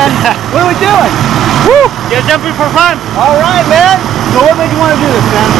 Woo! Just jumping for fun. All right, man. So what made you want to do this, man?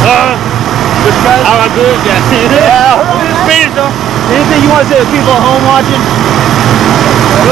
Uh, because? I do it, yeah. Yeah, all right. This though. Anything you want to say to people at home watching?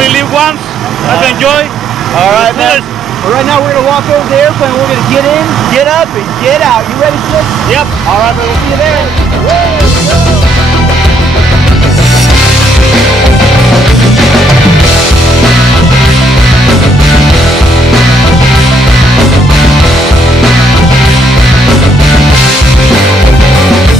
We live once. Let's enjoy. All right, man. Well, right now we're gonna walk over to the airplane. We're gonna get in, get up, and get out. You ready, sis? Yep. All right, man. We'll see you there.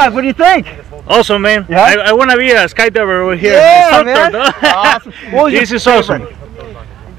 Yeah. What do you think? Awesome, man. Yeah? I, I want to be a skydiver over here. Yeah, man. Awesome. What was your this is awesome.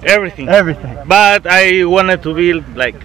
Everything. Everything. But I wanted to be like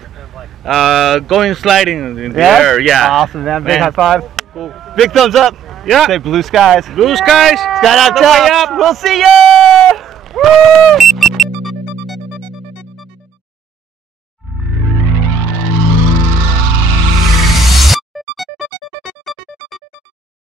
uh, going sliding in the Yeah? air. Yeah. Awesome, man. Big Man. high five. Cool. Big thumbs up. Yeah. Say blue skies. Blue skies. Skydive Taft. up. We'll see ya. Woo!